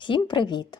Всім привіт!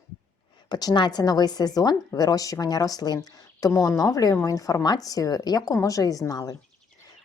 Починається новий сезон вирощування рослин, тому оновлюємо інформацію, яку може і знали.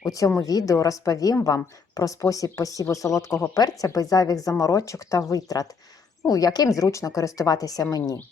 У цьому відео розповім вам про спосіб посіву солодкого перця без зайвих заморочок та витрат, ну, яким зручно користуватися мені.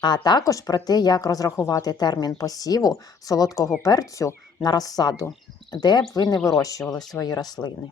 А також про те, як розрахувати термін посіву солодкого перцю на розсаду, де б ви не вирощували свої рослини.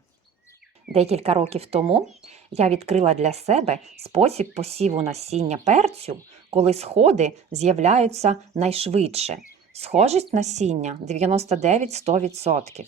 Декілька років тому я відкрила для себе спосіб посіву насіння перцю, коли сходи з'являються найшвидше. Схожість насіння 99-100%.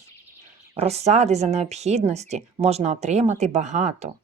Розсади за необхідності можна отримати багато.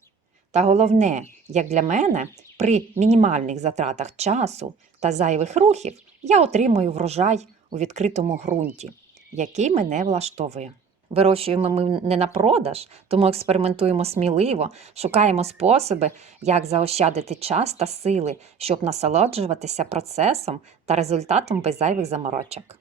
Та головне, як для мене, при мінімальних затратах часу та зайвих рухів я отримую врожай у відкритому ґрунті, який мене влаштовує. Вирощуємо ми не на продаж, тому експериментуємо сміливо, шукаємо способи, як заощадити час та сили, щоб насолоджуватися процесом та результатом без зайвих заморочок.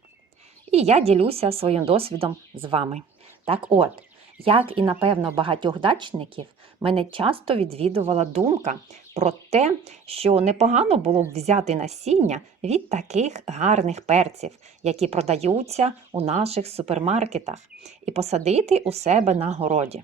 І я ділюся своїм досвідом з вами. Так от, як і напевно багатьох дачників, мене часто відвідувала думка про те, що непогано було б взяти насіння від таких гарних перців, які продаються у наших супермаркетах, і посадити у себе на городі.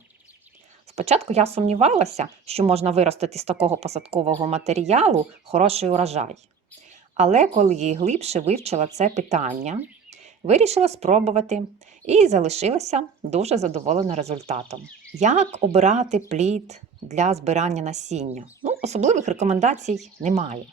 Спочатку я сумнівалася, що можна виростити з такого посадкового матеріалу хороший урожай. Але коли глибше вивчила це питання, вирішила спробувати і залишилася дуже задоволена результатом. Як обирати плід для збирання насіння? Ну, особливих рекомендацій немає.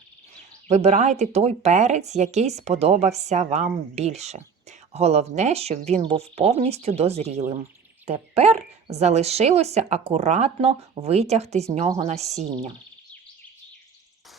Вибирайте той перець, який сподобався вам більше. Головне, щоб він був повністю дозрілим. Тепер залишилося акуратно витягти з нього насіння.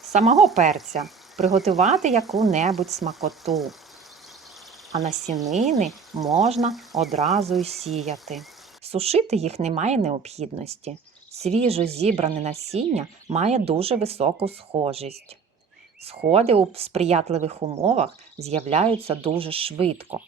Самого перця приготувати яку-небудь смакоту. А насінини можна одразу й сіяти. Сушити їх немає необхідності. Свіжо зібране насіння має дуже високу схожість. Сходи у сприятливих умовах з'являються дуже швидко.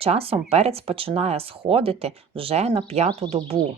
Часом перець починає сходити вже на п'яту добу.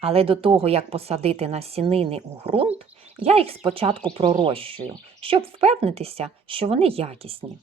Але до того, як посадити насінини у ґрунт, я їх спочатку пророщую, щоб впевнитися, що вони якісні.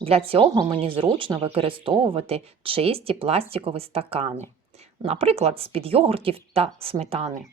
Для цього мені зручно використовувати чисті пластикові стакани, наприклад, з-під йогуртів та сметани.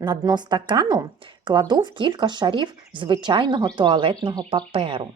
На дно стакану кладу в кілька шарів звичайного туалетного паперу.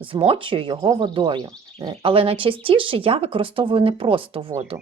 Змочую його водою. Е, Але найчастіше я використовую не просто воду,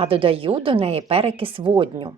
а додаю до неї перекис водню.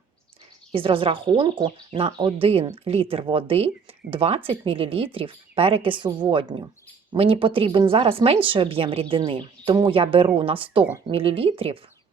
Із розрахунку на 1 літр води 20 мл перекису водню. Мені потрібен зараз менший об'єм рідини, тому я беру на 100 мл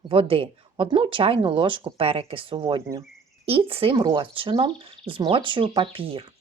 води одну чайну ложку перекису водню. І цим розчином змочую папір.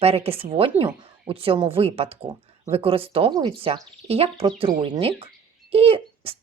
Перекис водню у цьому випадку використовується і як протруйник, і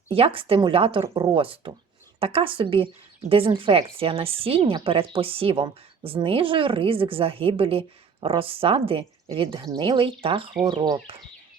як стимулятор росту. Така собі дезінфекція насіння перед посівом знижує ризик загибелі розсади від гнилий та хвороб.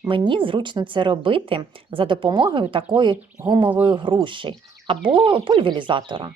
Мені зручно це робити за допомогою такої гумової груші або пульверізатора.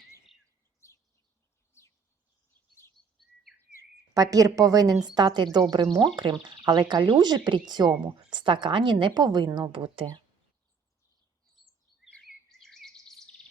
Папір повинен стати добре мокрим, але калюжі при цьому в стакані не повинно бути.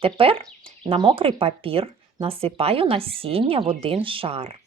Тепер на мокрий папір насипаю насіння в один шар.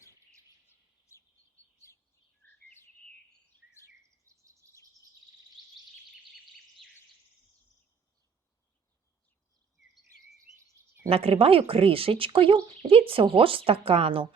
Накриваю кришечкою від цього ж стакану.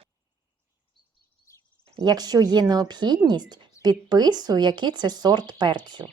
Якщо є необхідність, підписую, який це сорт перцю.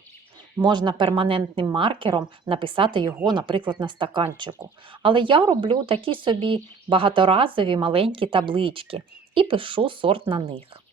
Можна перманентним маркером написати його, наприклад, на стаканчику. Але я роблю такі собі багаторазові маленькі таблички і пишу сорт на них.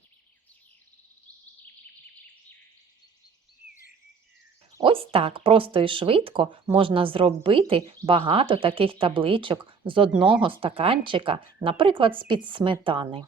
Ось так просто і швидко можна зробити багато таких табличок з одного стаканчика, наприклад, з-під сметани.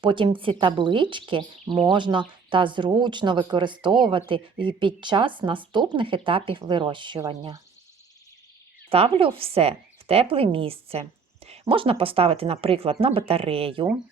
Потім ці таблички можна та зручно використовувати і під час наступних етапів вирощування. Ставлю все в тепле місце. Можна поставити, наприклад, на батарею.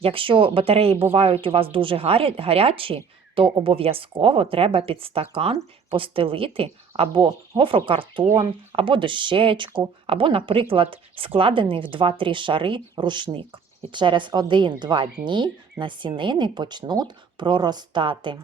Якщо батареї бувають у вас дуже гарячі, то обов'язково треба під стакан постелити або гофрокартон, або дощечку, або, наприклад, складений в 2-3 шари рушник. І через 1-2 дні насінини почнуть проростати.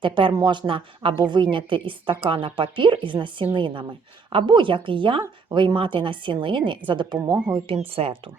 Тепер можна або вийняти із стакана папір із насінинами, або, як і я, виймати насінини за допомогою пінцету.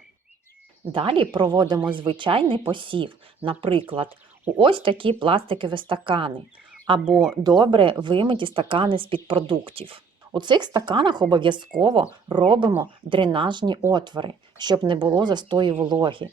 Далі проводимо звичайний посів, наприклад, у ось такі пластикові стакани, або добре вимиті стакани з-під продуктів. У цих стаканах обов'язково робимо дренажні отвори, щоб не було застою вологи.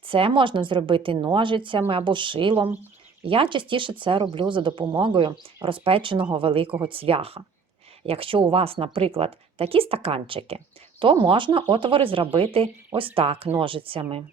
Це можна зробити ножицями або шилом. Я частіше це роблю за допомогою розпеченого великого цвяха. Якщо у вас, наприклад, такі стаканчики, то можна отвори зробити ось так ножицями.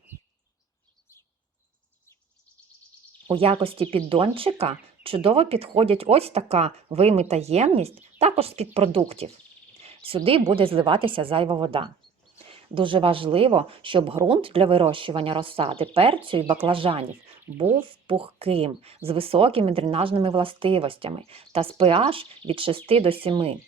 У якості піддончика чудово підходять ось така вимита ємність, також з-під продуктів. Сюди буде зливатися зайва вода. Дуже важливо, щоб ґрунт для вирощування розсади, перцю і баклажанів був пухким, з високими дренажними властивостями та з pH від 6 до 7.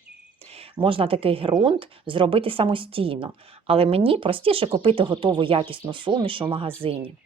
Можна такий ґрунт зробити самостійно, але мені простіше купити готову якісну суміш у магазині.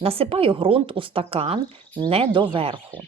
Насипаю ґрунт у стакан не доверху.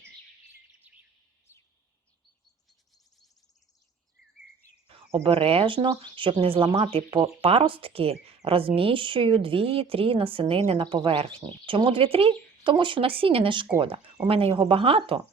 Обережно, щоб не зламати паростки, розміщую 2-3 насинини на поверхні. Чому 2-3? Тому що насіння не шкода. У мене його багато,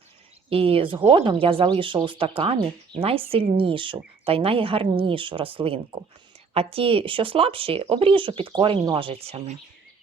і згодом я залишу у стакані найсильнішу та й найгарнішу рослинку. А ті, що слабші, обріжу під корінь ножицями.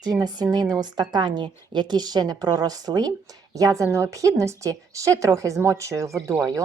Ті насінини у стакані, які ще не проросли, я за необхідності ще трохи змочую водою.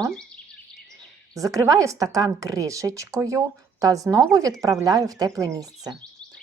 Закриваю стакан кришечкою та знову відправляю в тепле місце.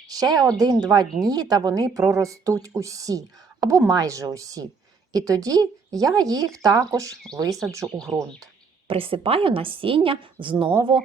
Ще один-два дні та вони проростуть усі або майже усі. І тоді я їх також висаджу у ґрунт. Присипаю насіння знову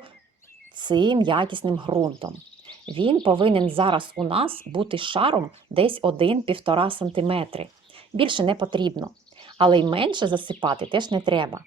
цим якісним ґрунтом. Він повинен зараз у нас бути шаром десь 1-1,5 см. Більше не потрібно. Але й менше засипати теж не треба.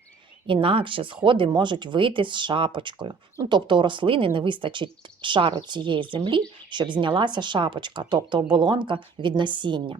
Інакше сходи можуть вийти з шапочкою. Ну, тобто у рослини не вистачить шару цієї землі, щоб знялася шапочка, тобто оболонка від насіння.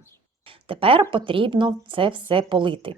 Тепер потрібно це все полити.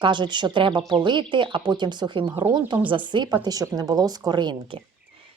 Кажуть, що треба полити, а потім сухим ґрунтом засипати, щоб не було скоринки.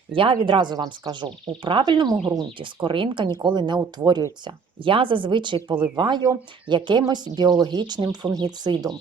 Я відразу вам скажу: у правильному ґрунті скоринка ніколи не утворюється. Я зазвичай поливаю якимось біологічним фунгіцидом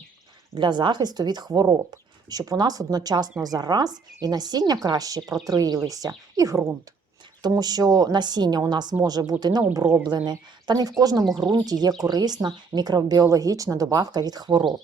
для захисту від хвороб, щоб у нас одночасно зараз і насіння краще протруїлися, і ґрунт. Тому що насіння у нас може бути необроблене, та не в кожному ґрунті є корисна мікробіологічна добавка від хвороб.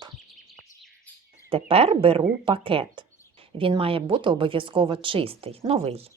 Тепер беру пакет. Він має бути обов'язково чистий, новий.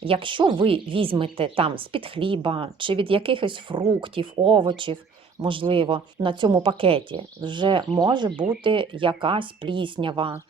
Якщо ви візьмете там з-під хліба чи від якихось фруктів, овочів, можливо, на цьому пакеті вже може бути якась пліснява,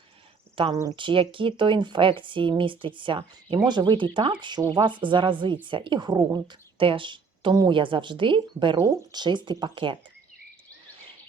там, чи які-то інфекції міститься. І може вийти так, що у вас заразиться і ґрунт теж. Тому я завжди беру чистий пакет.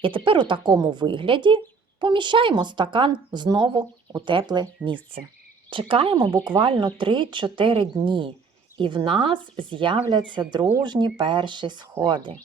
І тепер у такому вигляді поміщаємо стакан знову у тепле місце. Чекаємо буквально 3-4 дні, і в нас з'являться дружні перші сходи.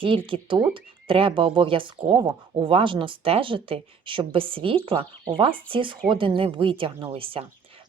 Тільки тут треба обов'язково уважно стежити, щоб без світла у вас ці сходи не витягнулися,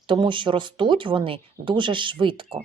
тому що ростуть вони дуже швидко.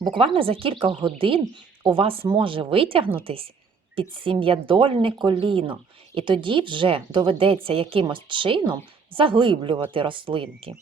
Буквально за кілька годин у вас може витягнутись під сім'ядольне коліно, і тоді вже доведеться якимось чином заглиблювати рослинки.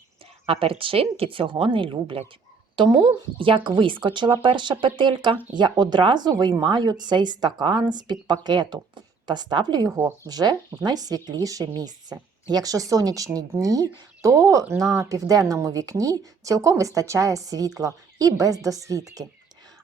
А перчинки цього не люблять. Тому, як вискочила перша петелька, я одразу виймаю цей стакан з-під пакету та ставлю його вже в найсвітліше місце. Якщо сонячні дні, то на південному вікні цілком вистачає світла і без досвідки.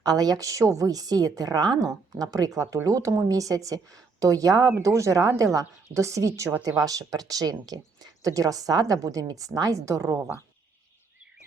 Але якщо ви сієте рано, наприклад, у лютому місяці, то я б дуже радила досвідчувати ваші перчинки. Тоді розсада буде міцна і здорова.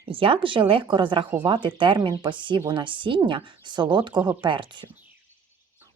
Як же легко розрахувати термін посіву насіння солодкого перцю?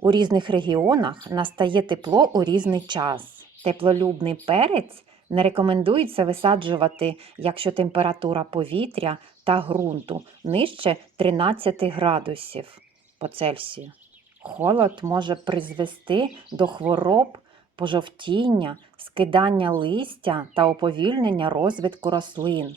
У різних регіонах настає тепло у різний час. Теплолюбний перець не рекомендується висаджувати, якщо температура повітря та ґрунту нижче 13 градусів по Цельсію. Холод може призвести до хвороб, пожовтіння, скидання листя та уповільнення розвитку рослин.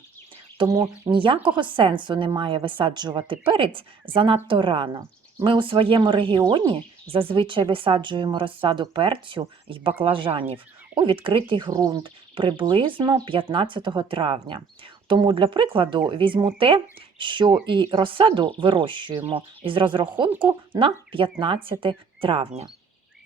Тому ніякого сенсу немає висаджувати перець занадто рано. Ми у своєму регіоні зазвичай висаджуємо розсаду перцю й баклажанів у відкритий ґрунт приблизно 15 травня. Тому для прикладу візьму те, що і розсаду вирощуємо із розрахунку на 15 травня.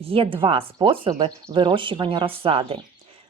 Є два способи вирощування розсади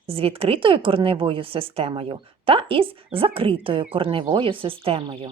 з відкритою корневою системою та із закритою корневою системою.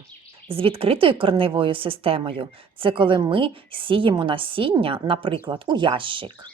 З відкритою корневою системою це коли ми сіємо насіння, наприклад, у ящик.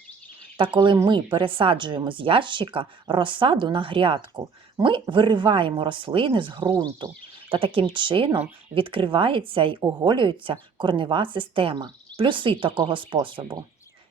Та коли ми пересаджуємо з ящика розсаду на грядку, ми вириваємо рослини з ґрунту, та таким чином відкривається і оголюється корнева система. Плюси такого способу.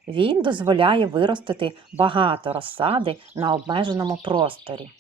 Він дозволяє виростити багато розсади на обмеженому просторі.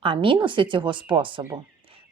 А мінуси цього способу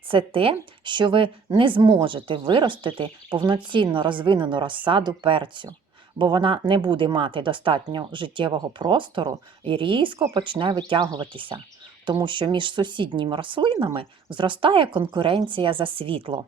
це те, що ви не зможете виростити повноцінно розвинену розсаду перцю, бо вона не буде мати достатньо життєвого простору і різко почне витягуватися, тому що між сусідніми рослинами зростає конкуренція за світло.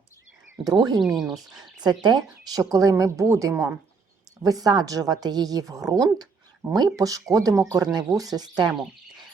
Другий мінус це те, що коли ми будемо висаджувати її в ґрунт, ми пошкодимо корневу систему.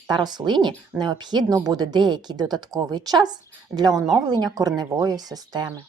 Та рослині необхідно буде деякий додатковий час для оновлення корневої системи.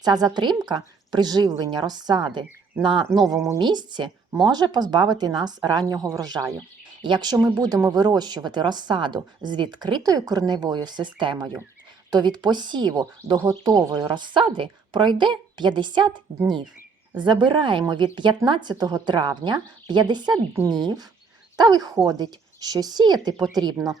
Ця затримка приживлення розсади на новому місці може позбавити нас раннього врожаю. Якщо ми будемо вирощувати розсаду з відкритою корневою системою, то від посіву до готової розсади пройде 50 днів. Забираємо від 15 травня 50 днів та виходить, що сіяти потрібно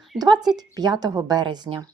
25 березня.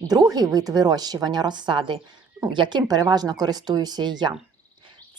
Другий вид вирощування розсади, ну, яким переважно користуюся і я,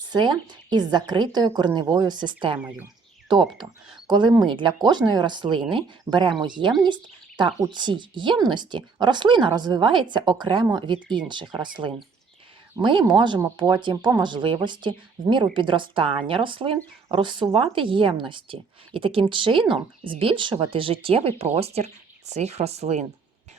це із закритою корневою системою. Тобто, коли ми для кожної рослини беремо ємність, та у цій ємності рослина розвивається окремо від інших рослин. Ми можемо потім, по можливості, в міру підростання рослин, розсувати ємності і таким чином збільшувати життєвий простір цих рослин.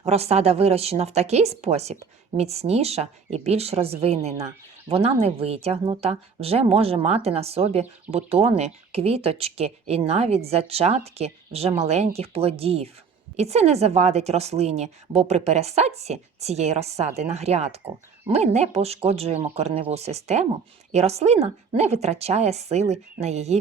Розсада вирощена в такий спосіб міцніша і більш розвинена. Вона не витягнута, вже може мати на собі бутони, квіточки і навіть зачатки вже маленьких плодів. І це не завадить рослині, бо при пересадці цієї розсади на грядку ми не пошкоджуємо корневу систему, і рослина не витрачає сили на її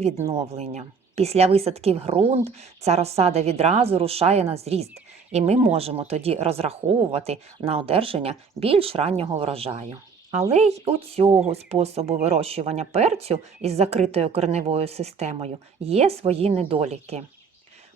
відновлення. Після висадки в ґрунт ця розсада відразу рушає на зріст, і ми можемо тоді розраховувати на одержання більш раннього врожаю. Але й у цього способу вирощування перцю із закритою корневою системою є свої недоліки.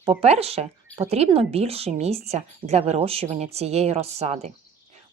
По-перше, потрібно більше місця для вирощування цієї розсади.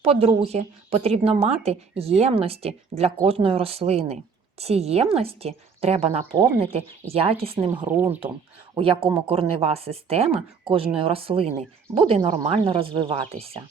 По-друге, потрібно мати ємності для кожної рослини. Ці ємності треба наповнити якісним ґрунтом, у якому корнева система кожної рослини буде нормально розвиватися.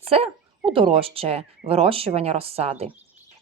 Це удорожчає вирощування розсади.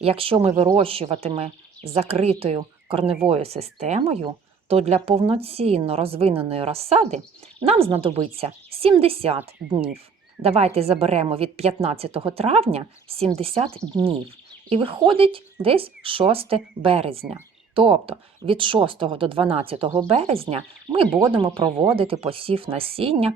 Якщо ми вирощуватиме закритою корневою системою, то для повноцінно розвиненої розсади нам знадобиться 70 днів. Давайте заберемо від 15 травня 70 днів. І виходить десь 6 березня. Тобто від 6 до 12 березня ми будемо проводити посів насіння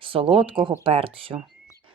солодкого перцю.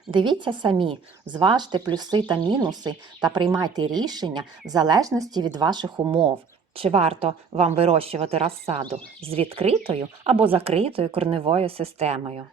Дивіться самі, зважте плюси та мінуси та приймайте рішення в залежності від ваших умов. Чи варто вам вирощувати розсаду з відкритою або закритою корневою системою?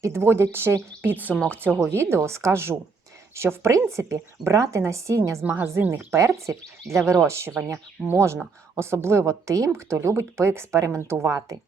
Підводячи підсумок цього відео, скажу, що в принципі брати насіння з магазинних перців для вирощування можна, особливо тим, хто любить поекспериментувати.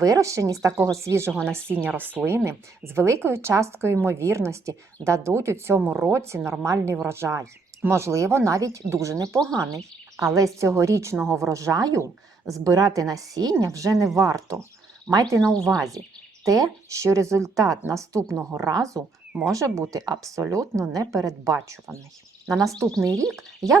Вирощені з такого свіжого насіння рослини з великою часткою ймовірності дадуть у цьому році нормальний врожай, можливо, навіть дуже непоганий. Але з цьогорічного врожаю збирати насіння вже не варто. Майте на увазі те, що результат наступного разу може бути абсолютно непередбачуваний. На наступний рік я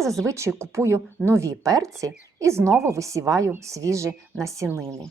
зазвичай купую нові перці і знову висіваю свіжі насінини.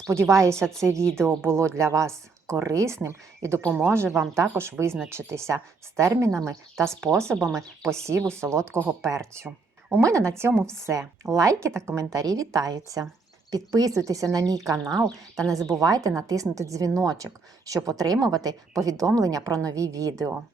Сподіваюся, це відео було для вас корисним і допоможе вам також визначитися з термінами та способами посіву солодкого перцю. У мене на цьому все. Лайки та коментарі вітаються. Підписуйтеся на мій канал та не забувайте натиснути дзвіночок, щоб отримувати повідомлення про нові відео.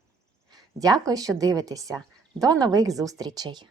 Дякую, що дивитеся. До нових зустрічей!